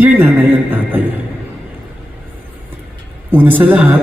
Dear nanay and tatay, una sa lahat,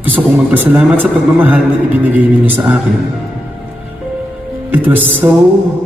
gusto kong magpasalamat sa pagmamahal na ibinigay ninyo sa akin. It was so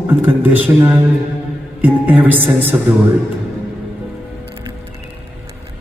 unconditional in every sense of the word.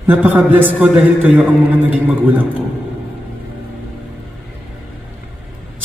Napaka-bless ko dahil kayo ang mga naging magulang ko.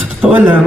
Sa totoo lang,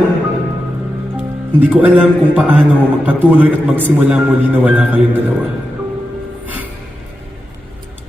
hindi ko alam kung paano magpatuloy at magsimula muli na wala kayong dalawa.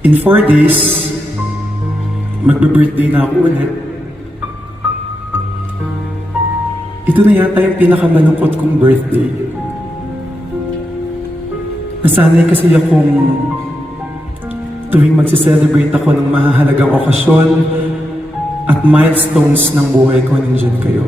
In four days, magbe-birthday na ako ulit. Ito na yata yung pinakamalungkot kong birthday. Nasanay kasi akong tuwing magse-celebrate ako ng mahahalagang okasyon at milestones ng buhay ko, nandiyan kayo.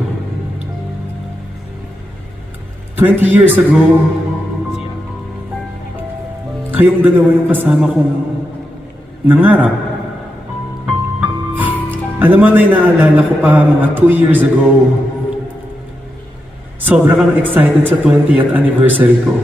20 years ago, kayong dalawa yung kasama kong nangarap. Alam mo na yung naalala ko pa mga 2 years ago, sobra kang excited sa 20th anniversary ko.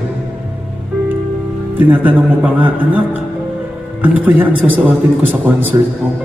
Tinatanong mo pa nga, anak, ano kaya ang susuotin ko sa concert mo?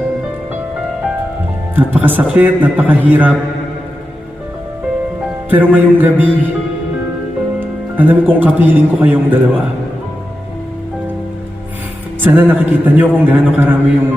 Napakasakit, napakahirap. Pero ngayong gabi, alam kong kapiling ko kayong dalawa. Sana nakikita niyo kung gaano karami yung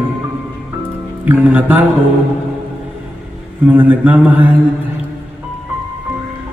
yung mga tao, yung mga nagmamahal,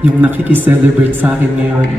yung nakikiselebrate sa akin ngayon.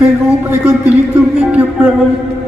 I hope I continue to make you proud.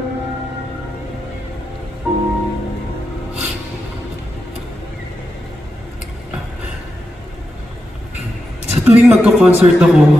Sa tuwing magko-concert ako,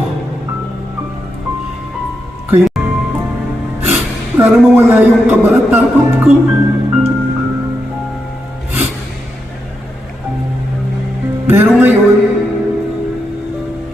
kayo para mawala yung kaba ko. Pero ngayon,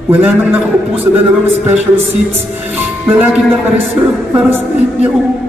wala nang nakaupo sa dalawang special seats na laging naka-reserve para sa inyo.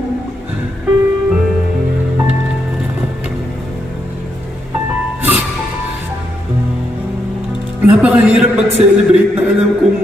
Napakahirap mag-celebrate na alam kong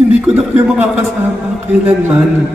hindi ko na kayo makakasama kailanman.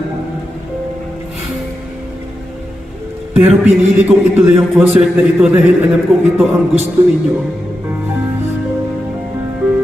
Pero pinili kong ituloy ang concert na ito dahil alam kong ito ang gusto ninyo.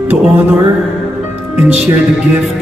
To honor and share the gift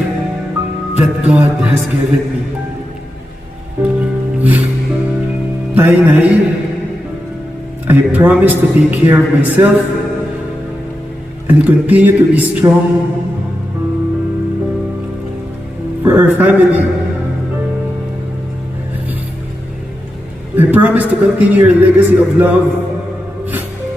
that God has given me. Tay, Nay, I promise to take care of myself and continue to be strong for our family. I promise to continue your legacy of love,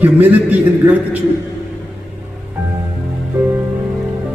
humility, and gratitude.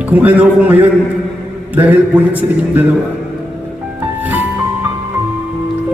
Kung ano ko ngayon, dahil po sa inyong dalawa.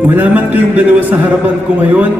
Wala man kayong dalawa sa harapan ko ngayon,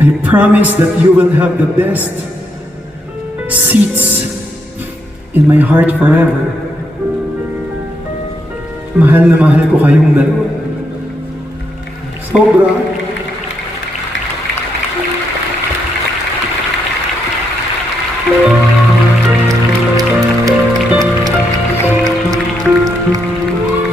I promise that you will have the best seats in my heart forever. Mahal na mahal ko kayong dalawa. Sobra.